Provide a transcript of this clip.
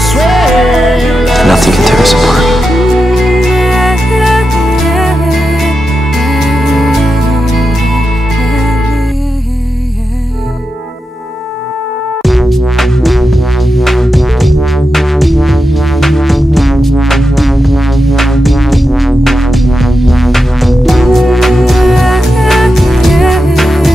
swear.